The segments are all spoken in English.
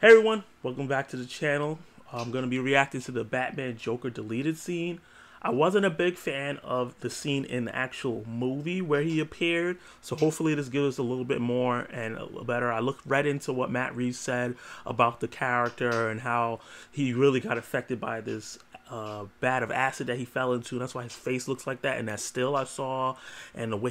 Hey everyone, welcome back to the channel. I'm going to be reacting to the Batman Joker deleted scene. I wasn't a big fan of the scene in the actual movie where he appeared, so hopefully this gives us a little bit more and a better. I looked right into what Matt Reeves said about the character and how he really got affected by this uh, vat of acid that he fell into. That's why his face looks like that. And that still I saw, and the way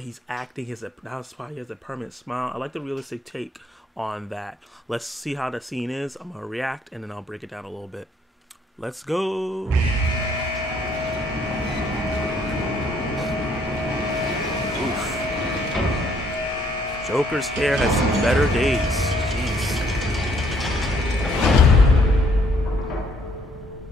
he's acting, his that's why he has a permanent smile. I like the realistic take on that. Let's see how the scene is. I'm gonna react, and then I'll break it down a little bit. Let's go. Oof. Joker's hair has some better days.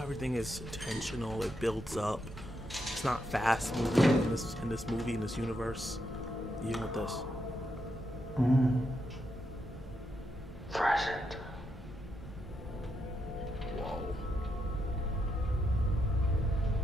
Everything is intentional. It builds up. It's not fast moving in this in this movie in this universe. Even with this. Mm. Present. Whoa.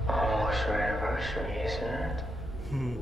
Almost our anniversary, isn't it? Hmm.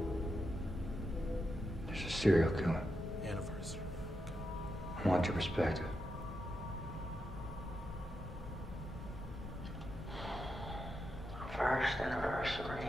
There's a serial killer. Anniversary. I want your perspective. first anniversary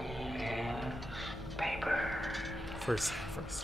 paper. First, first.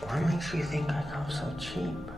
What makes you think I come so cheap?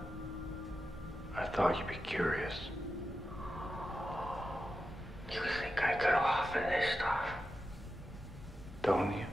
I thought you'd be curious. You think I could offer this stuff? Don't you?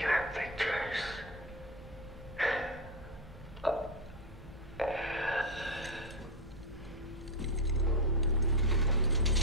You have pictures.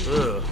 Ugh.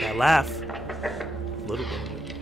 that laugh. A little bit.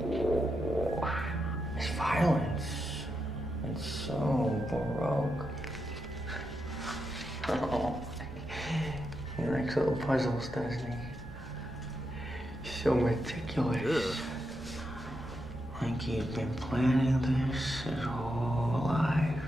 Oh, it's violence. It's so baroque. Oh, he likes little puzzles, doesn't he? So meticulous. Like he's been planning this his whole life.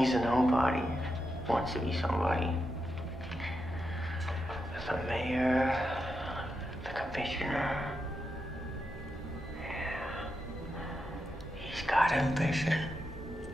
He's a nobody. Wants to be somebody. The mayor, the commissioner. Yeah. He's got ambition.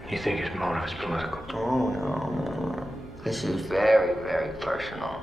You think his motive is political? Oh, no, no, no. This is very, very personal.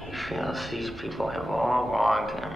He feels these people have all wronged him.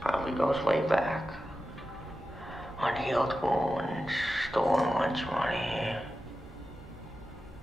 Probably goes way back. Unhealed wounds, stolen lunch money.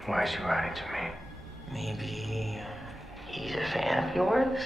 Why is he writing to me? Maybe he's a fan of yours?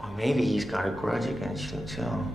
or maybe he's got a grudge against you too.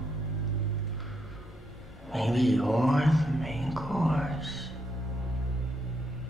Maybe you're the main course.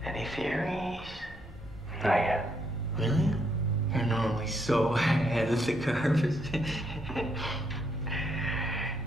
Any theories? Not yet. Really? You're normally so ahead of the curve.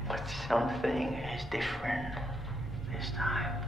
but something is different this time.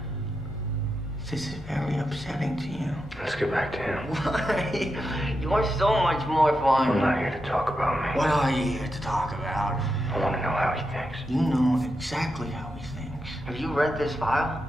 This is very upsetting to you. Let's get back to him. Why? You're so much more fun. I'm not here to talk about me. What are you here to talk about? I want to know how he thinks. You know exactly how he thinks. Have you read this file?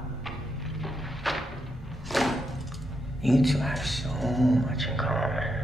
You two have so much in common.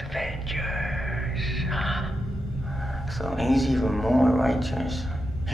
Avengers. So he's even more righteous.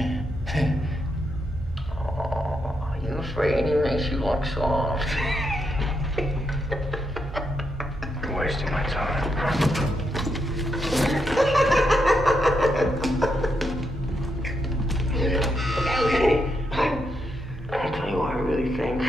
oh, you afraid he makes you look soft? You're wasting my time. okay. I'll tell you what I really think.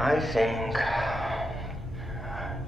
I think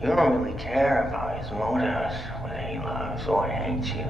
You don't really care about his motives, whether he loves or hates you.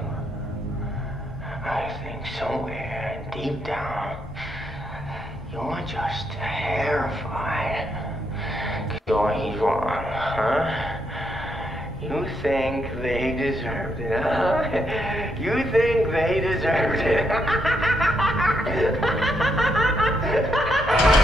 I think somewhere deep down, you're just terrified. Cause he's wrong, huh? You think they deserved it, huh? You think they deserved it.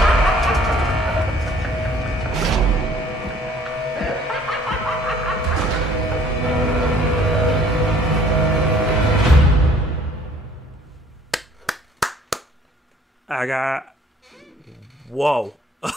I got. Whoa.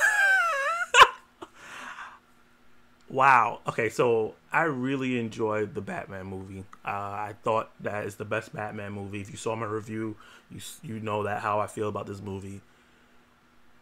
wow. Okay, so I really enjoyed the Batman movie. Uh, I thought that is the best Batman movie. If you saw my review, you you know that how I feel about this movie.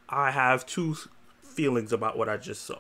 I have two feelings about what I just saw.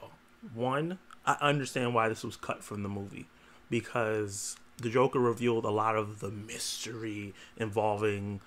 One, I understand why this was cut from the movie because the Joker revealed a lot of the mystery involving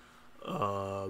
uh,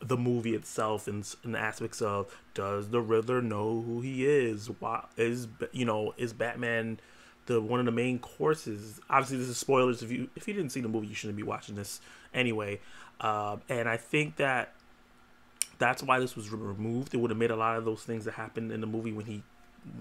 the movie itself and, and aspects of does the Riddler know who he is? Why is you know is Batman the one of the main courses? Obviously, this is spoilers. If you if you didn't see the movie, you shouldn't be watching this anyway. Uh, and I think that that's why this was removed. It would have made a lot of those things that happened in the movie when he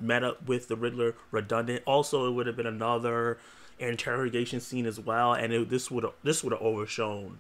met up with the Riddler redundant. Also, it would have been another interrogation scene as well, and it, this would this would have overshown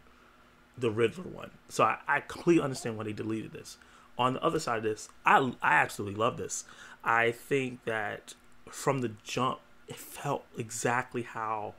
the Riddler one. So I, I completely understand why they deleted this. On the other side of this, I I absolutely love this. I think that from the jump, it felt exactly how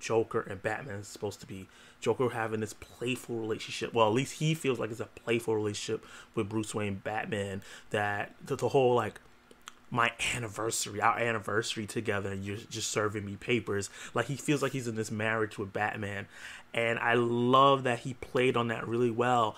Joker and Batman is supposed to be. Joker having this playful relationship. Well, at least he feels like it's a playful relationship with Bruce Wayne, Batman. That the, the whole like my anniversary, our anniversary together, and you're just serving me papers. Like he feels like he's in this marriage with Batman, and I love that he played on that really well.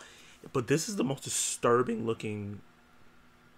But this is the most disturbing looking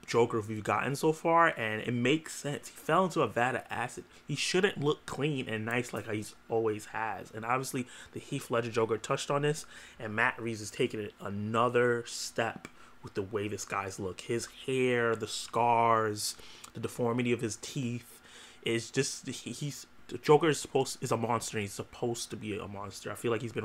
Joker we've gotten so far, and it makes sense. He fell into a vat of acid. He shouldn't look clean and nice like he's always has. And obviously, the Heath Ledger Joker touched on this, and Matt Reeves is taking it another step with the way this guy's look. His hair, the scars, the deformity of his teeth is just he, he's Joker is supposed is a monster. he's supposed to be a monster. I feel like he's been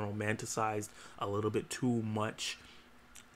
romanticized a little bit too much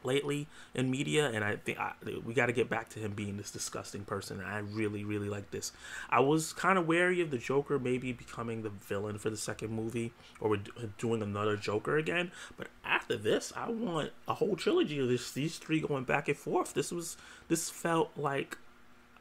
lately in media, and I think I, we got to get back to him being this disgusting person. And I really, really like this. I was kind of wary of the Joker maybe becoming the villain for the second movie, or we're uh, doing another Joker again. But after this, I want a whole trilogy of this. These three going back and forth. This was this felt like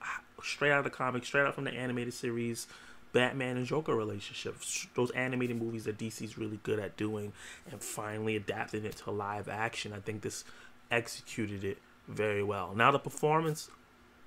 ah, straight out of the comics, straight out from the animated series. Batman and Joker relationship, those animated movies that DC's really good at doing, and finally adapting it to live action. I think this executed it very well. Now the performance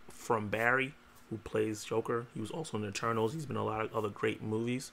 from Barry, who plays Joker, he was also in Eternals. He's been in a lot of other great movies.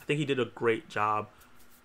I think he did a great job.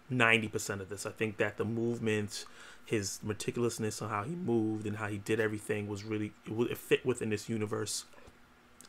Ninety percent of this, I think that the movement, his meticulousness on how he moved and how he did everything was really it fit within this universe.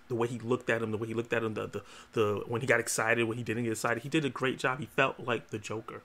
The way he looked at him, the way he looked at him, the the, the when he got excited, when he didn't get excited, he did a great job. He felt like the Joker.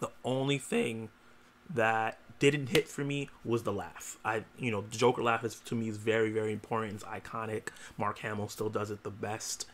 The only thing that didn't hit for me was the laugh. I, you know, the Joker laugh is to me is very, very important. It's iconic. Mark Hamill still does it the best.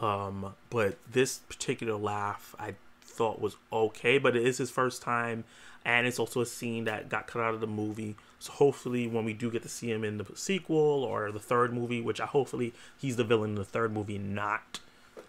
Um, but this particular laugh, I thought was okay. But it is his first time, and it's also a scene that got cut out of the movie. So hopefully, when we do get to see him in the sequel or the third movie, which I hopefully he's the villain in the third movie, not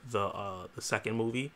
the uh, the second movie,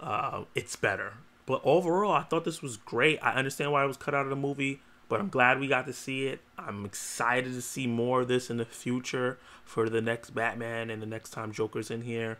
uh, it's better. But overall, I thought this was great. I understand why it was cut out of the movie, but I'm glad we got to see it. I'm excited to see more of this in the future for the next Batman and the next time Joker's in here.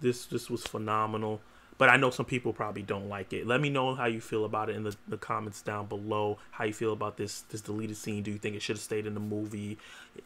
This this was phenomenal but I know some people probably don't like it. Let me know how you feel about it in the, the comments down below. How you feel about this this deleted scene? Do you think it should have stayed in the movie?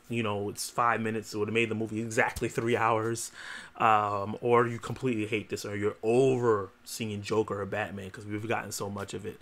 You know, it's five minutes. It would have made the movie exactly three hours. Um, or you completely hate this, or you're over seeing Joker or Batman because we've gotten so much of it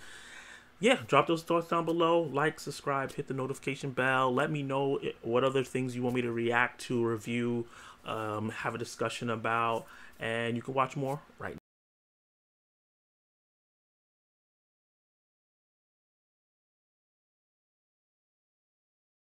yeah, drop those thoughts down below. Like, subscribe, hit the notification bell. Let me know what other things you want me to react to, review, um, have a discussion about, and you can watch more right now.